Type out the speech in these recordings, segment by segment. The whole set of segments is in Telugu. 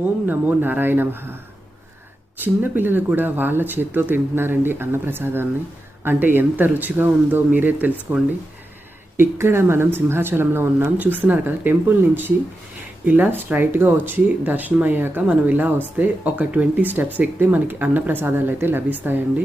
ఓం నమో నారాయణ చిన్నపిల్లలు కూడా వాళ్ళ చేతితో తింటున్నారండి అన్నప్రసాదాన్ని. అంటే ఎంత రుచిగా ఉందో మీరే తెలుసుకోండి. ఇక్కడ మనం సింహాచలంలో ఉన్నాం. చూస్తున్నారు కదా టెంపుల్ నుంచి ఇలా స్ట్రైట్గా వచ్చి దర్శనం అయ్యాక మనం ఇలా వస్తే ఒక ట్వంటీ స్టెప్స్ ఎక్కితే మనకి అన్నప్రసాదాలు అయితే లభిస్తాయండి.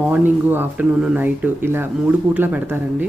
మార్నింగు ఆఫ్టర్నూన్ నైట్ ఇలా మూడు పూట్ల పెడతారండి.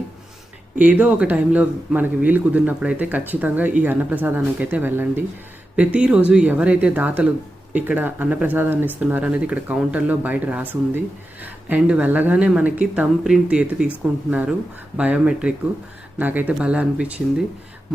ఏదో ఒక టైంలో మనకి వీలు కుదిరినప్పుడైతే ఖచ్చితంగా ఈ అన్నప్రసాదానికి అయితే వెళ్ళండి. ప్రతిరోజు ఎవరైతే దాతలు ఇక్కడ అన్నప్రసాదాన్ని ఇస్తున్నారు అనేది ఇక్కడ కౌంటర్లో బయట రాసి ఉంది. అండ్ వెళ్ళగానే మనకి థమ్ ప్రింట్ అయితే తీసుకుంటున్నారు బయోమెట్రిక్. నాకైతే భలే అనిపించింది.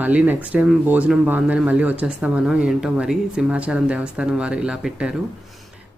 మళ్ళీ నెక్స్ట్ టైం భోజనం బాగుందని మళ్ళీ వచ్చేస్తామనో ఏంటో మరి సింహాచలం దేవస్థానం వారు ఇలా పెట్టారు.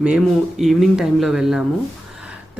మేము ఈవినింగ్ టైంలో వెళ్ళాము.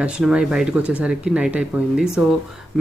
దర్శనమై బయటకు వచ్చేసరికి నైట్ అయిపోయింది. సో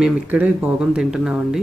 మేము ఇక్కడే భోగం తింటున్నామండి.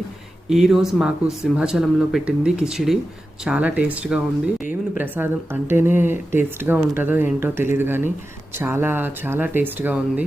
ఈరోజు మాకు సింహాచలంలో పెట్టింది కిచిడి. చాలా టేస్ట్గా ఉంది. దేవుని ప్రసాదం అంటేనే టేస్ట్గా ఉంటుందో ఏంటో తెలియదు కానీ చాలా చాలా టేస్ట్గా ఉంది.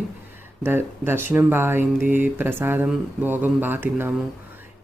ద దర్శనం బాగా అయింది ప్రసాదం భోగం బాగా తిన్నాము.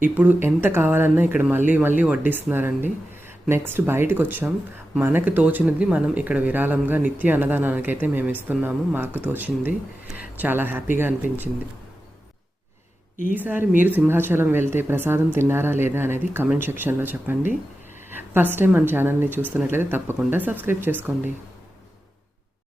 ఇప్పుడు ఎంత కావాలన్నా ఇక్కడ మళ్ళీ మళ్ళీ వడ్డిస్తున్నారండి. నెక్స్ట్ బయటకు వచ్చాం మనకు తోచినది మనం ఇక్కడ విరాళంగా నిత్య అన్నదానానికి అయితే మేము ఇస్తున్నాము మాకు తోచింది. చాలా హ్యాపీగా అనిపించింది. ఈసారి మీరు సింహాచలం వెళ్తే ప్రసాదం తిన్నారా లేదా అనేది కమెంట్ సెక్షన్లో చెప్పండి. ఫస్ట్ టైం మన ఛానల్ని చూస్తున్నట్లయితే తప్పకుండా సబ్స్క్రైబ్ చేసుకోండి.